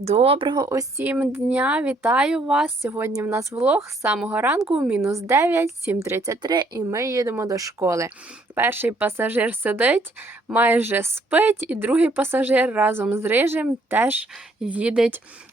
Доброго усім дня! Вітаю вас! Сьогодні в нас влог з самого ранку, мінус 9, 7.33 і ми їдемо до школи. Перший пасажир сидить, майже спить, і другий пасажир разом з рижем теж їде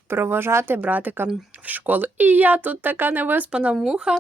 провожати братика в школу. І я тут така невиспана муха,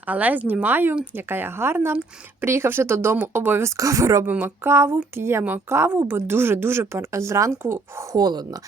але знімаю, яка я гарна. Приїхавши додому, обов'язково робимо каву, п'ємо каву, бо дуже-дуже зранку холодно.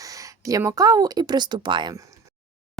П'ємо каву і приступаємо.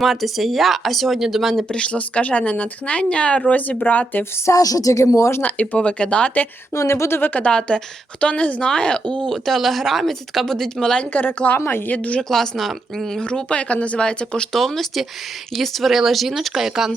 Матися я, а сьогодні до мене прийшло скажене натхнення розібрати все, що тільки можна, і повикидати. Ну, не буду викидати. Хто не знає, у телеграмі це така буде маленька реклама. Є дуже класна група, яка називається Коштовності. Її створила жіночка, яка,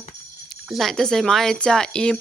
знаєте, займається і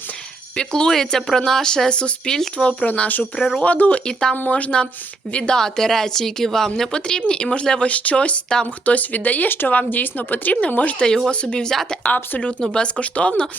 піклується про наше суспільство, про нашу природу, і там можна віддати речі, які вам не потрібні, і, можливо, щось там хтось віддає, що вам дійсно потрібне, можете його собі взяти абсолютно безкоштовно.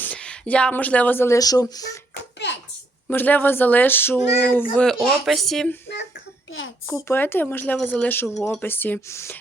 Я, можливо, залишу, можливо, залишу в описі. Купити, можливо, залишу в описі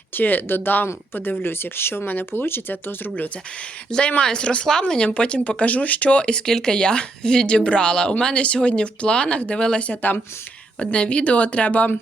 чи додам, подивлюсь. Якщо в мене вийде, то зроблю це. Займаюсь розхламленням, потім покажу, що і скільки я відібрала. У мене сьогодні в планах дивилася там одне відео, треба.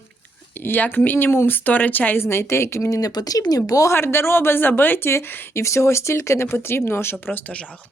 Як мінімум 100 речей знайти, які мені не потрібні, бо гардероби забиті і всього стільки не потрібного, що просто жах.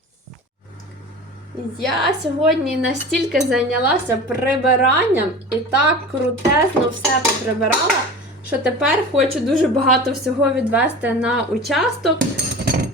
Я сьогодні настільки зайнялася прибиранням і так крутезно все поприбирала, що тепер хочу дуже багато всього відвести на участок.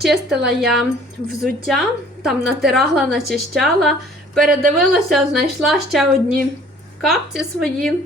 Чистила я взуття, там натирала, начищала, передивилася, знайшла ще одні капці свої.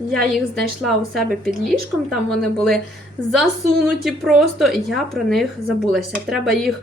Я їх знайшла у себе під ліжком, там вони були засунуті просто, і я про них забулася. Треба їх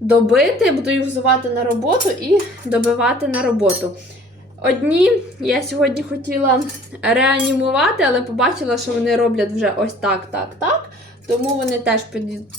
добити, буду їх взувати на роботу і добивати на роботу. Одні я сьогодні хотіла реанімувати, але побачила, що вони роблять вже ось так, так, так. Тому вони теж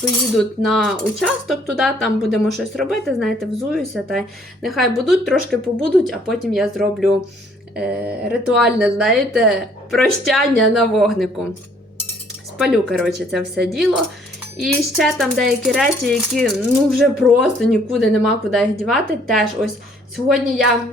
поїдуть на участок туди, там будемо щось робити, знаєте, взуюся, та нехай будуть, трошки побудуть, а потім я зроблю е, ритуальне, знаєте, прощання на вогнику. Спалю, коротше, це все діло. І ще там деякі речі, які ну вже просто нікуди нема куди їх дівати. Теж ось сьогодні я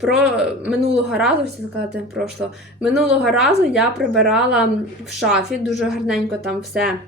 про минулого разу, сказати, прошло, минулого разу я прибирала в шафі, дуже гарненько там все.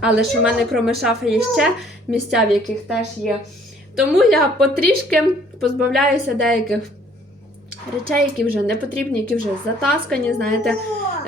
Але ж у мене, крім шафи, є ще місця, в яких теж є. Тому я потрішки позбавляюся деяких речей, які вже не потрібні, які вже затаскані. Знаєте,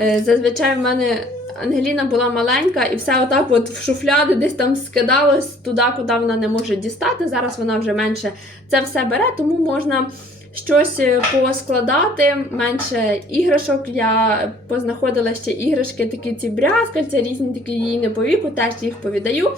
Е, зазвичай в мене Ангеліна була маленька, і все отак от в шуфляди десь там скидалось туди, куди вона не може дістати. Зараз вона вже менше це все бере, тому можна щось е, поскладати, менше іграшок. Я познаходила ще іграшки, такі ці брязкальця, різні такі їй не по віку, теж їх повідаю.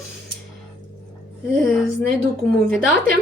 Е, Знайду кому віддати.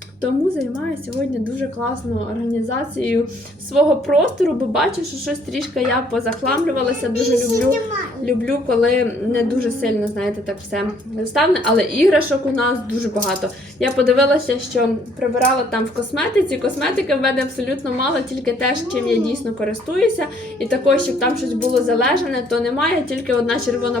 Тому займаюся сьогодні дуже класною організацією свого простору, бо бачу, що щось трішки я позахламлювалася. Дуже люблю, люблю, коли не дуже сильно, знаєте, так все розставне, але іграшок у нас дуже багато. Я подивилася, що прибирала там в косметиці. Косметики в мене абсолютно мало, тільки те, чим я дійсно користуюся. І також, щоб там щось було залежане, то немає. Тільки одна червона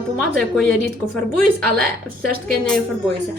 помада, якою я рідко фарбуюсь, але все ж таки нею фарбуюся.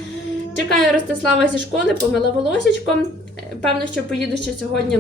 Чекаю Ростислава зі школи, помила волосічком. Е, Певно, що поїду ще сьогодні.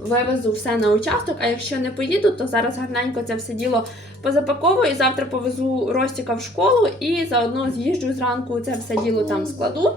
Вивезу все на участок, а якщо не поїду, то зараз гарненько це все діло позапаковую і завтра повезу Ростіка в школу і заодно з'їжджу зранку це все діло там складу.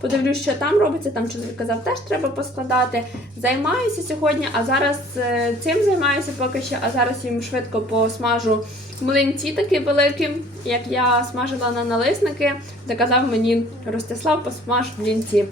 Подивлюсь, що там робиться. Там чоловік казав, теж треба поскладати. Займаюся сьогодні, а зараз е, цим займаюся поки що, а зараз їм швидко посмажу млинці такі великі, як я смажила на налисники, заказав мені Ростислав, посмаж млинці.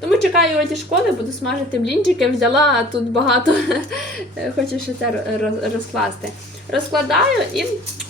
Тому чекаю зі школи, буду смажити блінчики, взяла а тут багато. Хочу ще це розкласти. Розкладаю і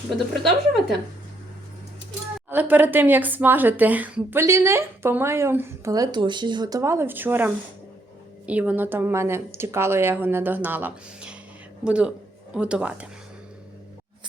буду продовжувати. Але перед тим як смажити бліни, помию плиту. Щось готували вчора, і воно там в мене тікало, я його не догнала. Буду готувати.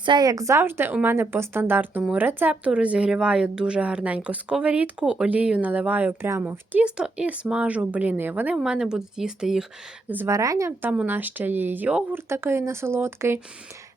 Все як завжди, у мене по стандартному рецепту розігріваю дуже гарненько сковорідку, олію наливаю прямо в тісто і смажу бліни. Вони в мене будуть їсти їх з варенням. Там у нас ще є йогурт такий несолодкий.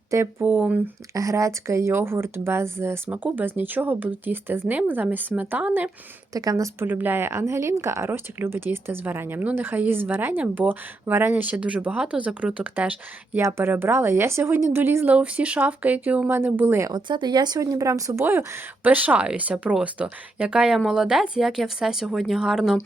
Типу грецький йогурт без смаку, без нічого, будуть їсти з ним замість сметани. Таке в нас полюбляє Ангелінка, а Ростік любить їсти з варенням. Ну, нехай їсть з варенням, бо варення ще дуже багато, закруток теж я перебрала. Я сьогодні долізла у всі шафки, які у мене були. Оце я сьогодні прям собою пишаюся просто, яка я молодець, як я все сьогодні гарно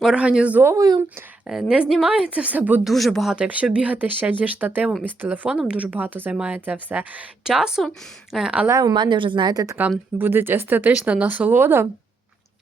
організовую. Е, Не знімаю це все, бо дуже багато. Якщо бігати ще зі штативом і з телефоном, дуже багато займає це все часу. Е, Але у мене вже, знаєте, така буде естетична насолода.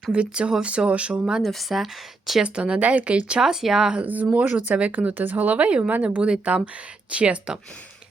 Від цього всього, що у мене все чисто. На деякий час я зможу це викинути з голови, і у мене буде там чисто.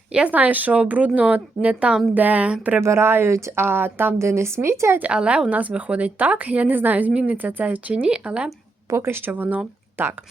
Я знаю, що брудно не там, де прибирають, а там, де не смітять, але у нас виходить так. Я не знаю, зміниться це чи ні, але поки що воно так.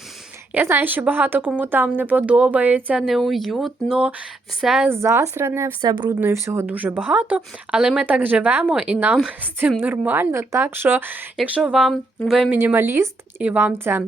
Я знаю, що багато кому там не подобається, неуютно, все засране, все брудно і всього дуже багато. Але ми так живемо і нам з цим нормально. Так що, якщо вам ви мінімаліст і вам це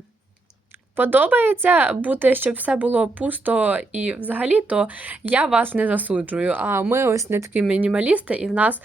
подобається бути, щоб все було пусто і взагалі, то я вас не засуджую. А ми ось не такі мінімалісти, і в нас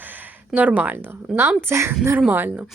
нормально. Нам це нормально.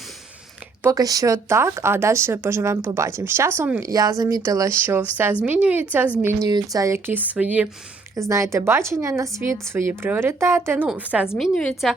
Поки що так, а далі поживемо, побачимо. З часом я замітила, що все змінюється, змінюються якісь свої, знаєте, бачення на світ, свої пріоритети. Ну, все змінюється.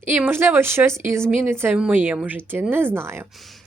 І, можливо, щось і зміниться і в моєму житті. Не знаю.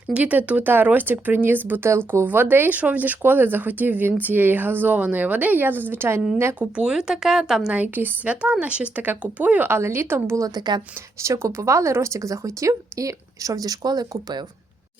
Діти тут Ростік приніс бутилку води, йшов зі школи, захотів він цієї газованої води. Я зазвичай не купую таке, там на якісь свята, на щось таке купую, але літом було таке, що купували, Ростік захотів і йшов зі школи, купив.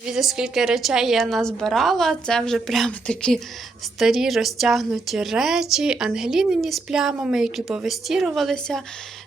Дивіться, скільки речей я назбирала. Це вже прям такі старі розтягнуті речі, ангелінині з плямами, які повестірувалися.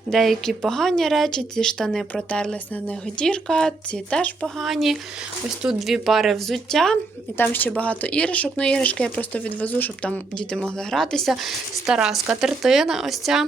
Деякі погані речі, ці штани протерлись на них дірка, ці теж погані. Ось тут дві пари взуття, і там ще багато іграшок. Ну, іграшки я просто відвезу, щоб там діти могли гратися. Стара скатертина, ось ця,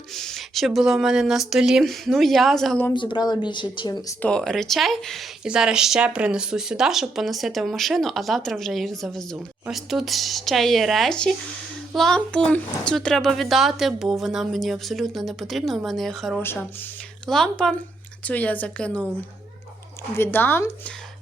що була у мене на столі. Ну, я загалом зібрала більше, ніж 100 речей. І зараз ще принесу сюди, щоб поносити в машину, а завтра вже їх завезу. Ось тут ще є речі. Лампу цю треба віддати, бо вона мені абсолютно не потрібна. У мене є хороша лампа. Цю я закину віддам.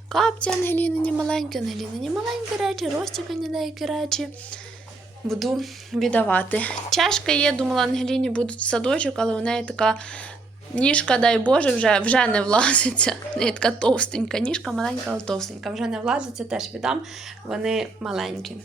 Капці Ангелінині маленькі, Ангелінині маленькі речі, розтікані деякі речі. Буду віддавати. Чашка є, думала, Ангеліні будуть садочок, але у неї така ніжка, дай Боже, вже, вже не влазиться. У неї така товстенька ніжка, маленька, але товстенька. Вже не влазиться, теж віддам. Вони маленькі.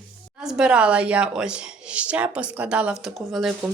Назбирала я ось ще, поскладала в таку велику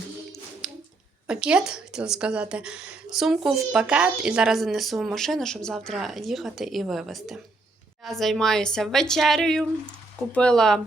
пакет, хотіла сказати, сумку в пакет і зараз занесу в машину, щоб завтра їхати і вивезти. Я займаюся вечерею, купила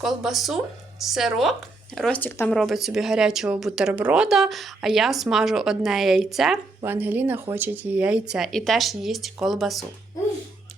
колбасу, сирок. Ростік там робить собі гарячого бутерброда, а я смажу одне яйце, бо Ангеліна хоче її яйце і теж їсть колбасу.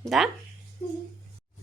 Да?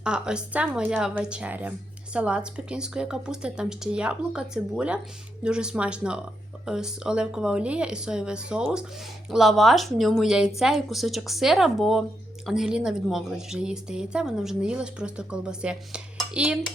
А ось це моя вечеря. Салат з пекінської капусти, там ще яблука, цибуля. Дуже смачно е, оливкова олія і соєвий соус, лаваш, в ньому яйце і кусочок сира, бо Ангеліна відмовилась вже їсти яйце, вона вже не їлась просто колбаси. І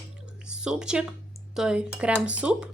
супчик, той крем-суп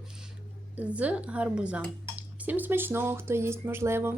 з гарбуза. Всім смачного, хто їсть, можливо.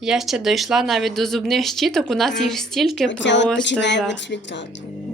Я ще дійшла навіть до зубних щіток, у нас їх стільки Оце просто. починає жах.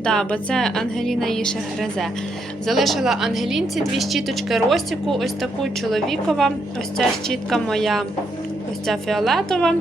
Так, бо це Ангеліна її ще гризе. Залишила Ангелінці дві щіточки Ростіку, ось таку чоловікова. Ось ця щітка моя, ось ця фіолетова.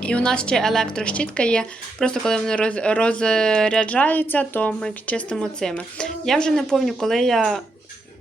І у нас ще електрощітка є. Просто коли вони роз, розряджаються, то ми чистимо цими. Я вже не пам'ятаю, коли я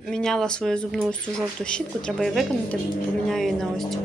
міняла свою зубну ось цю жовту щітку, треба її виконати, поміняю її на ось цю.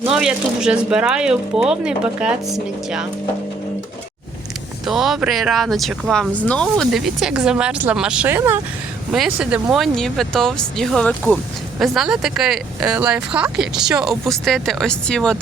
Знов я тут вже збираю повний пакет сміття. Добрий раночок вам знову. Дивіться, як замерзла машина. Ми сидимо нібито в сніговику. Ви знали такий е, лайфхак, якщо опустити ось ці от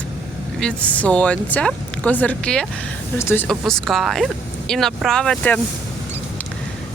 від сонця козирки, хтось опускає, і направити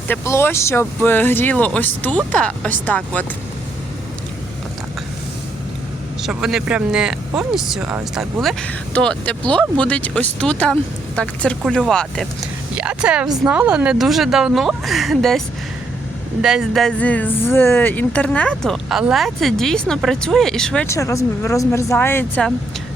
тепло, щоб гріло ось тут, ось так от. Щоб вони прям не повністю, а ось так були, то тепло буде ось тут так циркулювати. Я це знала не дуже давно, десь десь десь з- інтернету, але це дійсно працює і швидше розмерзається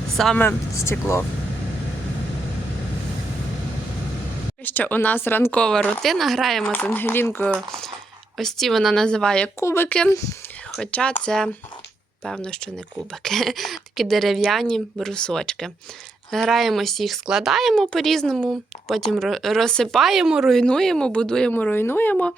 саме стекло. Що у нас ранкова рутина. Граємо з Ангелінкою. Ось ці вона називає кубики. Хоча це, певно, що не кубики, такі дерев'яні брусочки. Граємось їх, складаємо по-різному, потім розсипаємо, руйнуємо, будуємо, руйнуємо.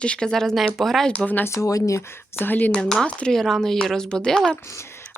Трішки зараз з нею пограюсь, бо вона сьогодні взагалі не в настрої, рано її розбудила.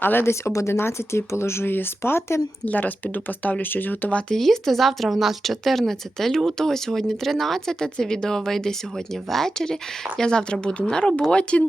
Але десь об 11 положу її спати. Зараз піду поставлю щось готувати їсти. Завтра у нас 14 лютого, сьогодні 13. Це відео вийде сьогодні ввечері. Я завтра буду на роботі.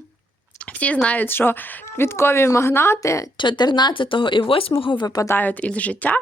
Всі знають, що квіткові магнати 14 і 8 випадають із життя.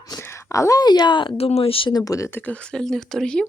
Але я думаю, що не буде таких сильних торгів.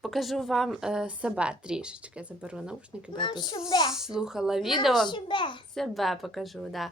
Покажу вам е, себе трішечки. Заберу наушники, бо я тут себе. слухала відео. Себе. Себе покажу, да.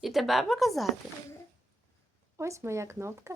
І тебе показати. Ось моя кнопка.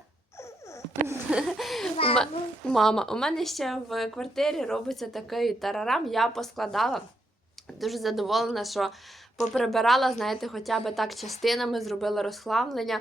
Мама, у мене ще в квартирі робиться такий тарарам, я поскладала. Дуже задоволена, що поприбирала, знаєте, хоча б так частинами зробила розхламлення.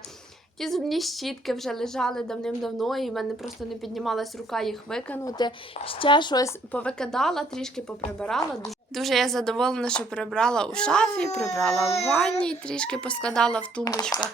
Ті зубні щітки вже лежали давним-давно, і в мене просто не піднімалась рука їх викинути. Ще щось повикидала, трішки поприбирала. Дуже, я задоволена, що прибрала у шафі, прибрала в ванні, трішки поскладала в тумбочках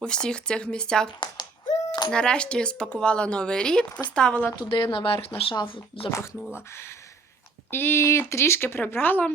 у всіх цих місцях. Нарешті спакувала новий рік, поставила туди наверх на шафу, запахнула. І трішки прибрала.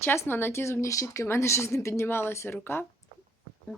Чесно, на ті зубні щітки в мене щось не піднімалася рука.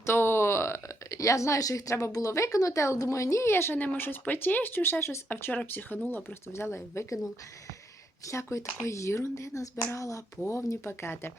То я знаю, що їх треба було викинути, але думаю, ні, я ще ними щось почищу, ще щось. А вчора психанула, просто взяла і викинула. Всякої такої ерунди назбирала, повні пакети.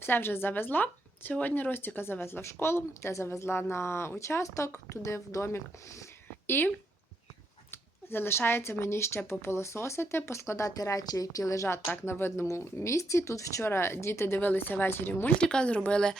Все вже завезла. Сьогодні Ростіка завезла в школу, я завезла на участок, туди в домік. І залишається мені ще пополососити, поскладати речі, які лежать так на видному місці. Тут вчора діти дивилися ввечері мультика, зробили,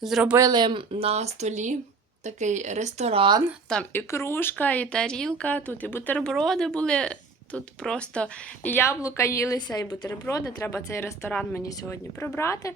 зробили на столі такий ресторан. Там і кружка, і тарілка, тут і бутерброди були. Тут просто і яблука їлися, і бутерброди. Треба цей ресторан мені сьогодні прибрати.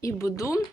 І буду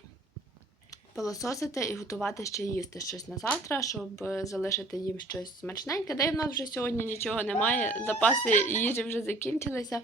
пилососити і готувати ще їсти щось на завтра, щоб залишити їм щось смачненьке. Де в нас вже сьогодні нічого немає. Запаси їжі вже закінчилися.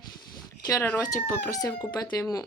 Вчора Ростік попросив купити йому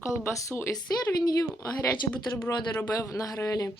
колбасу і сир. Він їв гарячі бутерброди робив на грилі.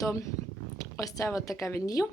То ось це от таке він їв.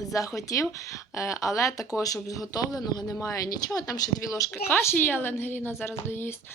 Захотів, е, але такого, щоб зготовленого, немає нічого. Там ще дві ложки каші є, але Ангеліна зараз доїсть.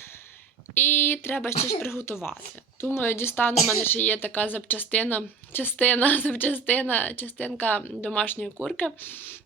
І треба щось приготувати. Думаю, дістану, у мене ще є така запчастина, частина, запчастина, частинка домашньої курки.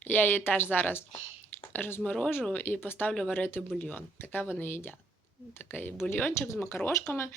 Я її теж зараз розморожу і поставлю варити бульйон. Таке вони їдять. Такий бульйончик з макарошками,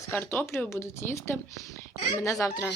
з картоплею будуть їсти. Мене завтра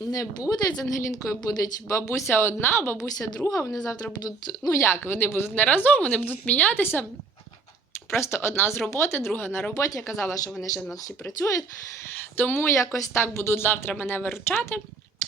не буде з Ангелінкою буде бабуся одна, бабуся друга. Вони завтра будуть. Ну як, вони будуть не разом, вони будуть мінятися. Просто одна з роботи, друга на роботі. Я казала, що вони ще всі працюють. Тому якось так будуть завтра мене виручати,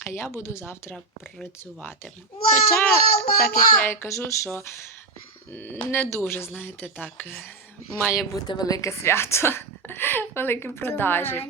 а я буду завтра працювати. Хоча, так як я і кажу, що не дуже, знаєте, так, має бути велике свято, великі продажі.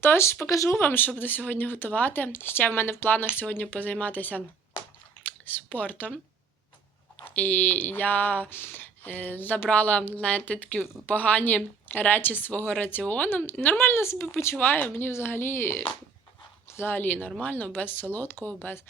Тож покажу вам, що буду сьогодні готувати. Ще в мене в планах сьогодні позайматися спортом. І я забрала, знаєте, такі погані речі свого раціону. Нормально себе почуваю, мені взагалі, взагалі нормально, без солодкого, без,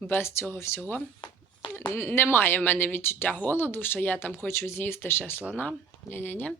без цього всього. Немає в мене відчуття голоду, що я там хочу з'їсти ще слона. Ні-ні-ні.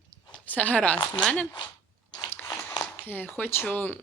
Все гаразд в мене. Е, Хочу.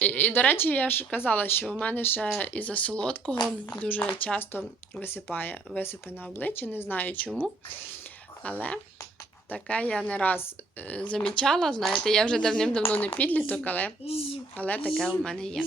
І, і, до речі, я ж казала, що у мене ще із-за солодкого дуже часто висипає висипи на обличчя, не знаю чому. Але таке я не раз е, замічала. Знаєте, я вже давним-давно не підліток, але, але таке у мене є.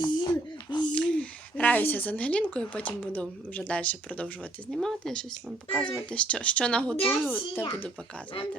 Граюся з Ангелінкою, потім буду вже далі продовжувати знімати, щось вам показувати. Що, що наготую, те буду показувати.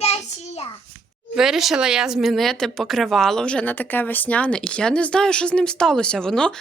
Вирішила я змінити покривало вже на таке весняне, я не знаю, що з ним сталося. Воно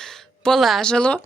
полежало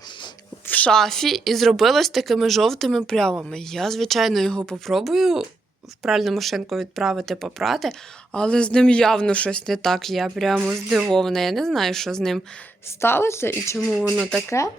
в шафі і зробилось такими жовтими плямами. Я, звичайно, його попробую в пральну машинку відправити попрати, але з ним явно щось не так. Я прямо здивована. Я не знаю, що з ним сталося і чому воно таке.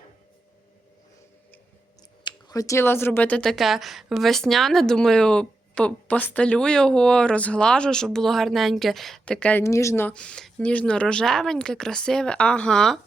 Хотіла зробити таке весняне, думаю, постелю його, розглажу, щоб було гарненьке, таке ніжно, ніжно-рожевеньке, красиве. Ага.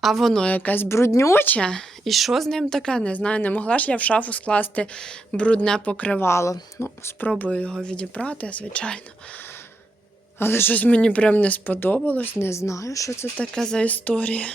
А воно якесь бруднюче. І що з ним таке? Не знаю. Не могла ж я в шафу скласти брудне покривало. Ну, спробую його відібрати, звичайно. Але щось мені прям не сподобалось, не знаю, що це таке за історія.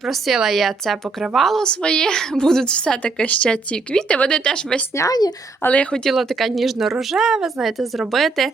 Просила я це покривало своє, будуть все-таки ще ці квіти. Вони теж весняні, але я хотіла таке ніжно-рожеве, знаєте, зробити.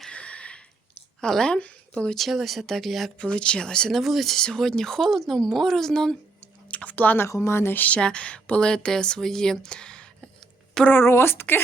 Але вийшло так, як вийшло. На вулиці сьогодні холодно, морозно. В планах у мене ще полити свої проростки.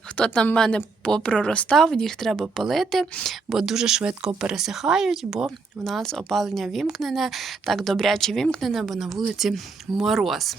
Хто там в мене попроростав, їх треба полити, бо дуже швидко пересихають, бо в нас опалення вімкнене, так добряче вімкнене, бо на вулиці мороз.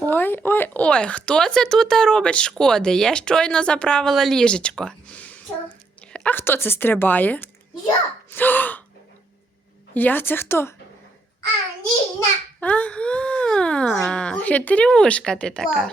Ой, ой, ой, хто це тут робить шкоди? Я щойно заправила ліжечко. А хто це стрибає? Я. Я це хто? Ага, хитрюшка ти така.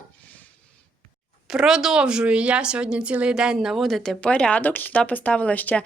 Продовжую я сьогодні цілий день наводити порядок. Сюди поставила ще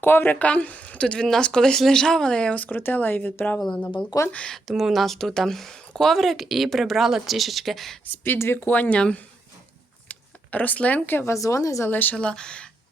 коврика. Тут він у нас колись лежав, але я його скрутила і відправила на балкон. Тому в нас тут коврик і прибрала трішечки з підвіконня рослинки, вазони залишила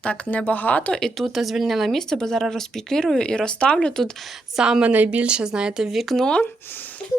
так небагато. І тут звільнила місце, бо зараз розпікірую і розставлю. Тут саме найбільше, знаєте, вікно.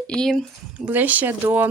І ближче до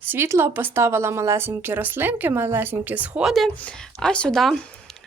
світла поставила малесенькі рослинки, малесенькі сходи, а сюди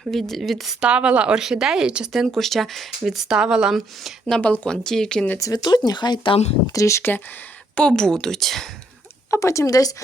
від, відставила орхідеї, частинку ще відставила на балкон. Ті, які не цвітуть, нехай там трішки побудуть. А потім десь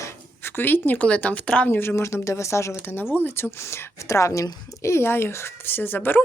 в квітні, коли там в травні вже можна буде висаджувати на вулицю в травні. І я їх всі заберу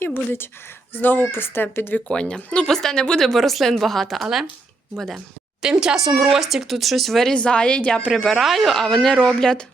і будуть знову пусте підвіконня. Ну, пусте не буде, бо рослин багато, але буде. Тим часом Ростік тут щось вирізає, я прибираю, а вони роблять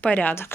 порядок.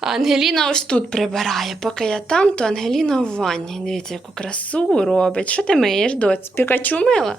Ангеліна ось тут прибирає. Поки я там, то Ангеліна в ванні. Дивіться, яку красу робить. Що ти миєш, доць? Пікачу мила?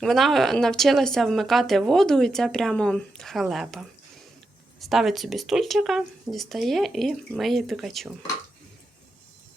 Вона навчилася вмикати воду, і це прямо халепа. Ставить собі стульчика, дістає і миє пікачу.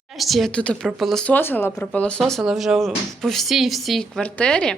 Нарешті я тут пропилососила, пропилососила вже по всій всій квартирі.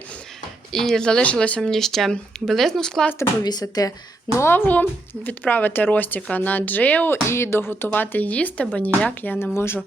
І залишилося мені ще білизну скласти, повісити нову, відправити Ростіка на джиу і доготувати їсти, бо ніяк я не можу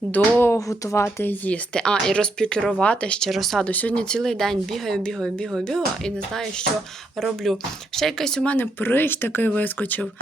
доготувати їсти. А, і розпікерувати ще розсаду. Сьогодні цілий день бігаю, бігаю, бігаю, бігаю і не знаю, що роблю. Ще якийсь у мене прищ такий вискочив.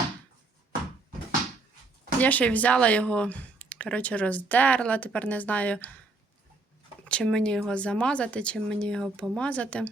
Я ще й взяла його, коротше, роздерла. Тепер не знаю, чи мені його замазати, чи мені його помазати.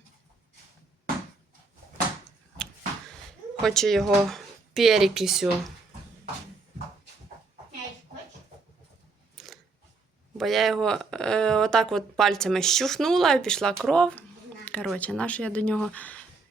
Хочу його перекисю, бо я його е, отак от пальцями щухнула і пішла кров. Коротше, нащо я до нього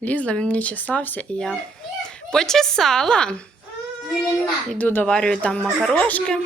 лізла, він мені чесався і я почесала. Йду доварюю там макарошки.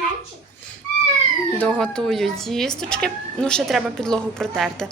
Доготую тісточки. Ну, ще треба підлогу протерти.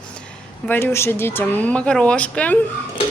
Варю ще дітям макарошки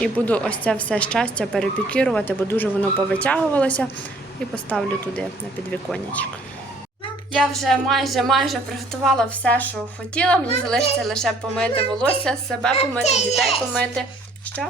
і буду ось це все щастя перепікірувати, бо дуже воно повитягувалося. І поставлю туди на підвіконнячок. Я вже майже майже приготувала все, що хотіла. Мені залишиться лише помити волосся, себе помити, дітей помити. Що?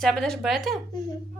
Це будеш бити?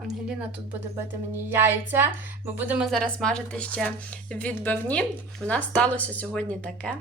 Ангеліна тут буде бити мені яйця. Ми будемо зараз смажити ще відбивні. У нас сталося сьогодні таке.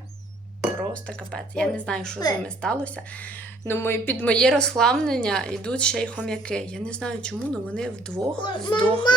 Просто капець. Я не знаю, що з ними сталося. Ну, мої- під моє розхламлення йдуть ще й хом'яки. Я не знаю чому, але вони вдвох здохли.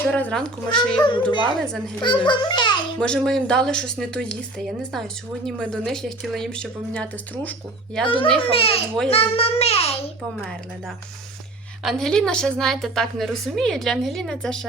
Вчора зранку ми ще їх годували з Ангеліною. Може, ми їм дали щось не то їсти. Я не знаю. Сьогодні ми до них, я хотіла їм ще поміняти стружку. Я до них, а вони двоє Мамей. померли. Да. Ангеліна ще, знаєте, так не розуміє. Для Ангеліни це ще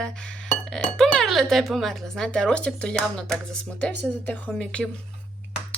е, померли та й померли. Знаєте, Ростік то явно так засмутився за тих хомяків.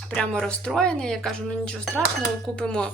Прямо розстроєний. Я кажу, ну нічого страшного, купимо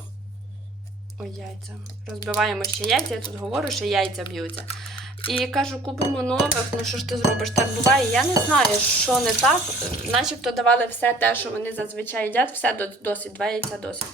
Ой, яйця. Розбиваємо ще яйця, я тут говорю, що яйця б'ються. І кажу, купимо нових, ну що ж ти зробиш? Так буває. Я не знаю, що не так. Начебто давали все те, що вони зазвичай їдять, все досить, два яйця досить.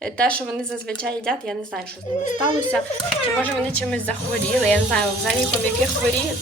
Е, Те, що вони зазвичай їдять, я не знаю, що з ними сталося. Чи може вони чимось захворіли? Я не знаю, взагалі хом'яки хворіють.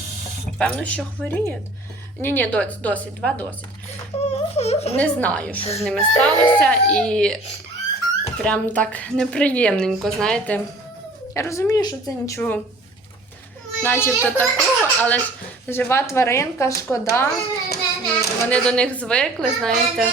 Певно, що хворіють. Ні, ні, досить, досить, два досить. Не знаю, що з ними сталося, і прям так неприємненько, знаєте. Я розумію, що це нічого, начебто такого, але ж жива тваринка, шкода. Вони до них звикли, знаєте.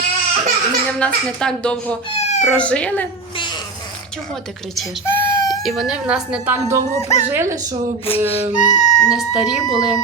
Вони в нас не так довго прожили. Чого ти кричиш? І вони в нас не так довго прожили, щоб ем, не старі були.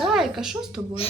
Зайка, що з тобою?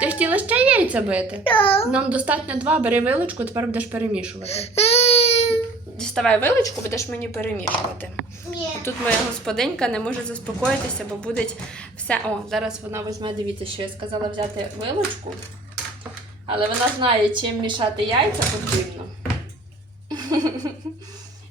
Ти хотіла ще яйця бити? Нам достатньо два, бери вилочку, тепер будеш перемішувати. Діставай вилочку, будеш мені перемішувати. Ні. Тут моя господинька не може заспокоїтися, бо буде все. О, зараз вона візьме, дивіться, що я сказала взяти вилочку. Але вона знає, чим мішати яйця потрібно.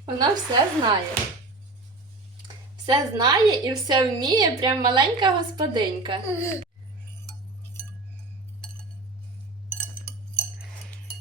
Вона все знає. Все знає і все вміє, прям маленька господинька.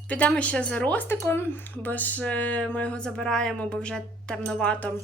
Підемо ще за ростиком, бо ж е, ми його забираємо, бо вже темновато.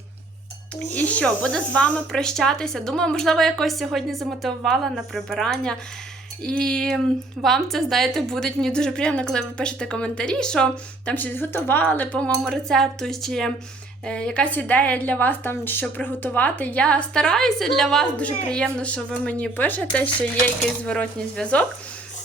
І що, буду з вами прощатися. Думаю, можливо, якось сьогодні замотивувала на прибирання. І вам це, знаєте, буде мені дуже приємно, коли ви пишете коментарі, що там щось готували по моєму рецепту, чи е, якась ідея для вас там, що приготувати. Я стараюся для вас. Дуже приємно, що ви мені пишете, що є якийсь зворотній зв'язок.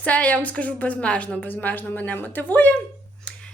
Це я вам скажу безмежно, безмежно мене мотивує.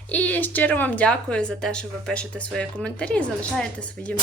І щиро вам дякую за те, що ви пишете свої коментарі і залишаєте свої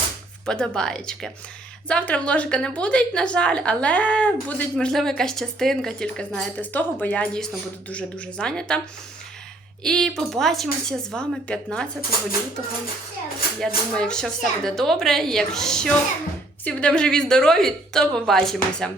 вподобаєчки. Завтра вложика не буде, на жаль, але буде, можливо, якась частинка, тільки знаєте, з того, бо я дійсно буду дуже-дуже зайнята. І побачимося з вами 15 лютого. Я думаю, якщо все буде добре, якщо всі будемо живі, здорові, то побачимося.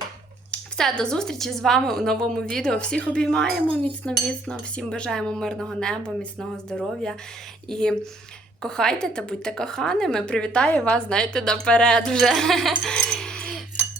Все, до зустрічі з вами у новому відео. Всіх обіймаємо міцно-міцно, всім бажаємо мирного неба, міцного здоров'я і кохайте та будьте коханими. Привітаю вас, знаєте, наперед вже.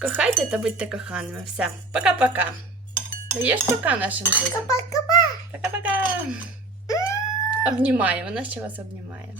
Кохайте та будьте коханими. Все, пока-пока. Даєш пока нашим друзям? Пока-пока. Пока-пока. Обнімає, вона ще вас обнімає.